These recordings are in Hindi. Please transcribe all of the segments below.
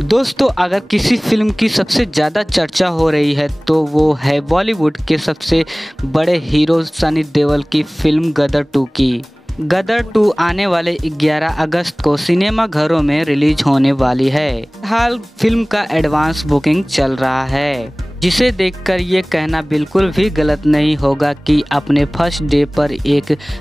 दोस्तों, अगर किसी फ़िल्म की सबसे ज़्यादा चर्चा हो रही है तो वो है बॉलीवुड के सबसे बड़े हीरो सनी देओल की फ़िल्म गदर टू की। गदर टू आने वाले 11 अगस्त को सिनेमा घरों में रिलीज़ होने वाली है। हाल फ़िल्म का एडवांस बुकिंग चल रहा है, जिसे देखकर ये कहना बिल्कुल भी गलत नहीं होगा कि अपने फ़र्स्ट डे पर एक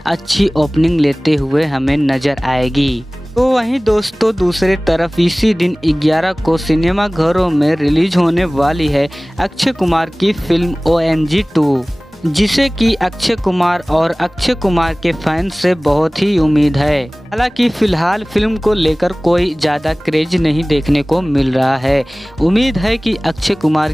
अच्छी ओपनिंग लेते हुए हमें नज़र आएगी। तो वहीं दोस्तों, दूसरे तरफ़ इसी दिन 11 को सिनेमा घरों में रिलीज़ होने वाली है अक्षय कुमार की film O M G two, जिसे कि अक्षय कुमार और अक्षय कुमार के फैंस से बहुत ही उम्मीद है। हालाँकि फ़िलहाल फ़िल्म को लेकर कोई ज़्यादा क्रेज नहीं देखने को मिल रहा है। उम्मीद है कि अक्षय कुमार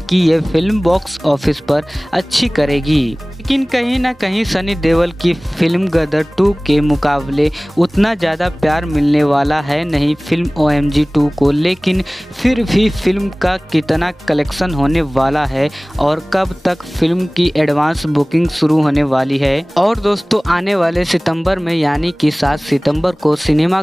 की ये फ़िल्म बॉक्स ऑफ़िस पर अच्छी करेगी। लेकिन कहीं ना कहीं सनी देओल की फ़िल्म गदर टू के मुकाबले उतना ज़्यादा प्यार मिलने वाला है नहीं film O M G two को, लेकिन फिर भी फ़िल्म का कितना कलेक्शन होने वाला है और कब तक फ़िल्म की एडवांस बुकिंग शुरू होने वाली है। और दोस्तों, आने वाले सितंबर में, यानी कि सात सितंबर को सिनेमा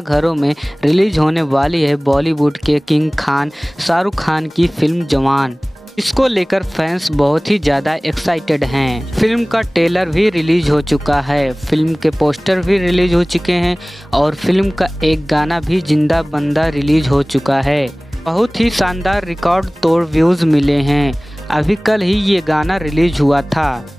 घरों में रिलीज़ होने वाली है बॉलीवुड के किंग खान, शाहरुख खान की फ़िल्म जवान। इसको लेकर फैंस बहुत ही ज़्यादा एक्साइटेड हैं। फ़िल्म का ट्रेलर भी रिलीज़ हो चुका है। फ़िल्म के पोस्टर भी रिलीज़ हो चुके हैं और फ़िल्म का एक गाना भी ज़िंदा बंदा रिलीज़ हो चुका है। बहुत ही शानदार रिकॉर्ड तोड़ व्यूज़ मिले हैं। अभी कल ही ये गाना रिलीज़ हुआ था।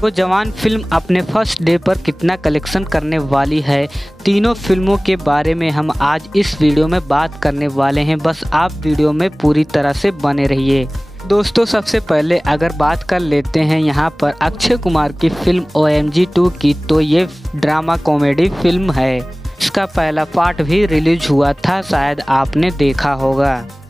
वो जवान फ़िल्म अपने फ़र्स्ट डे पर कितना कलेक्शन करने वाली है? तीनों फ़िल्मों के बारे में हम आज इस वीडियो में बात करने वाले हैं। बस आप वीडियो में पूरी तरह से बने रहिए। दोस्तों, सबसे पहले अगर बात कर लेते हैं यहाँ पर अक्षय कुमार की film O M G two की तो ये ड्रामा कॉमेडी फ़िल्म है। इसका पहला पार्ट भी रिलीज़ हुआ था, शायद आपने देखा होगा।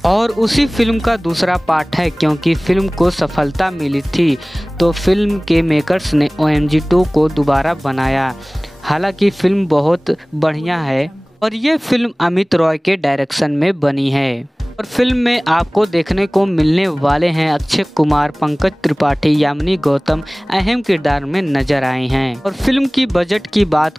और उसी फ़िल्म का दूसरा पार्ट है, क्योंकि फ़िल्म को सफलता मिली थी तो फ़िल्म के मेकर्स ने ओ एम जी टू को दोबारा बनाया। हालाँकि फ़िल्म बहुत बढ़िया है, और ये फ़िल्म अमित रॉय के डायरेक्शन में बनी है। और फ़िल्म में आपको देखने को मिलने वाले हैं अक्षय कुमार, पंकज त्रिपाठी, यामिनी गौतम अहम किरदार में नज़र आए हैं। और फ़िल्म की बजट की बात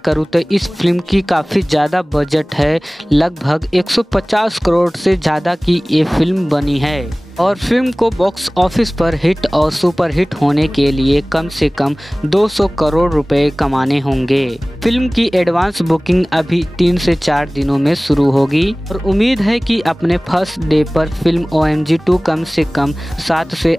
करूँ तो इस फ़िल्म की काफ़ी ज़्यादा बजट है। लगभग 150 करोड़ से ज़्यादा की ये फ़िल्म बनी है। और फ़िल्म को बॉक्स ऑफ़िस पर हिट और सुपर हिट होने के लिए कम से कम 200 करोड़ रुपए कमाने होंगे। फ़िल्म की एडवांस बुकिंग अभी तीन से चार दिनों में शुरू होगी। और उम्मीद है कि अपने फ़र्स्ट डे पर फ़िल्म ओ एम कम से कम सात से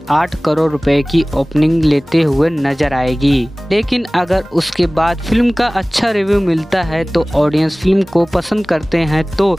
आठ करोड़ रुपए की ओपनिंग लेते हुए नज़र आएगी। लेकिन अगर उसके बाद फ़िल्म का अच्छा रिव्यू मिलता है तो ऑडियंस फ़िल्म को पसंद करते हैं तो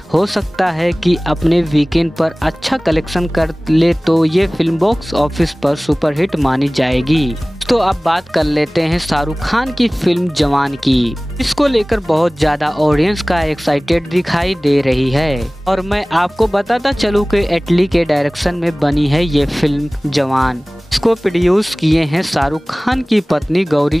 हो सकता है कि अपने वीकेंड पर अच्छा कलेक्शन कर ले तो ये फ़िल्म बॉक्स ऑफ़िस पर सुपरहिट मानी जाएगी। तो अब बात कर लेते हैं शाहरुख खान की फ़िल्म जवान की। इसको लेकर बहुत ज़्यादा ऑडियंस का एक्साइटेड दिखाई दे रही है। और मैं आपको बताता चलूँ कि एटली के डायरेक्शन में बनी है ये फ़िल्म जवान। इसको प्रोड्यूस किए हैं शाहरुख खान की पत्नी गौरी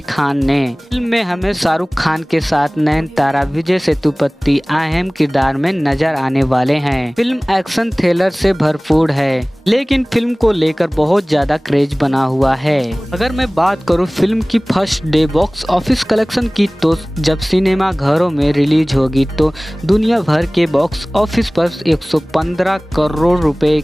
खान ने। फ़िल्म में हमें शाहरुख खान के साथ नयन तारा, विजय सेतुपति अहम किरदार में नज़र आने वाले हैं। फ़िल्म एक्शन थ्रिलर से भरपूर है, लेकिन फ़िल्म को लेकर बहुत ज़्यादा क्रेज बना हुआ है। अगर मैं बात करूँ फ़िल्म की first day box office collection की तो जब सिनेमा घरों में रिलीज़ होगी तो दुनिया भर के बॉक्स ऑफ़िस पर 115 करोड़ रुपए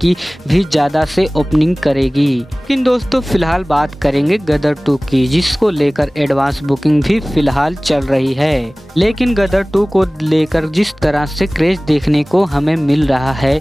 की भी ज़्यादा से ओपनिंग करेगी। लेकिन दोस्तों, फ़िलहाल बात करेंगे गदर टू की, जिसको लेकर एडवांस बुकिंग भी फ़िलहाल चल रही है। लेकिन गदर टू को लेकर जिस तरह से क्रेज देखने को हमें मिल रहा है,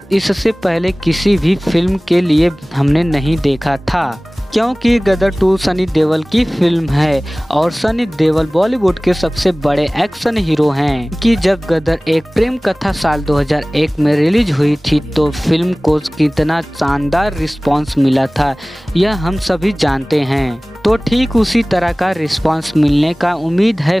इससे पहले किसी भी फ़िल्म के लिए हमने नहीं देखा था। क्योंकि गदर टू सनी देवल की फ़िल्म है और सनी देवल बॉलीवुड के सबसे बड़े एक्शन हीरो हैं। कि जब गदर एक प्रेम कथा साल 2001 में रिलीज़ हुई थी तो फ़िल्म को कितना शानदार रिस्पांस मिला था, यह हम सभी जानते हैं। तो ठीक उसी तरह का रिस्पांस मिलने का उम्मीद है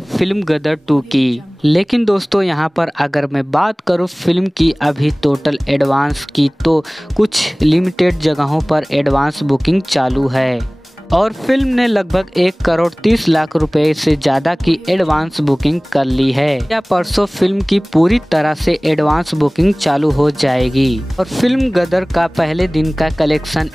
फ़िल्म गदर टू की। लेकिन दोस्तों, यहाँ पर अगर मैं बात करूँ फ़िल्म की अभी टोटल एडवांस की तो कुछ लिमिटेड जगहों पर एडवांस बुकिंग चालू है। और फ़िल्म ने लगभग एक करोड़ तीस लाख रुपए से ज़्यादा की एडवांस बुकिंग कर ली है। या परसों फ़िल्म की पूरी तरह से एडवांस बुकिंग चालू हो जाएगी। और फ़िल्म गदर का पहले दिन का कलेक्शन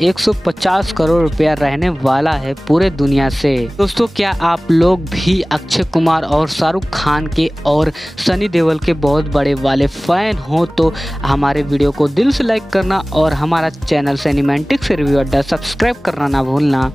150 करोड़ रुपया रहने वाला है पूरे दुनिया से। दोस्तों, क्या आप लोग भी अक्षय कुमार और शाहरुख खान के और सनी देओल के बहुत बड़े वाले फ़ैन हो तो हमारे वीडियो को दिल से लाइक करना और हमारा चैनल से रिव्यू अड्डा सब्सक्राइब करना ना भूलना।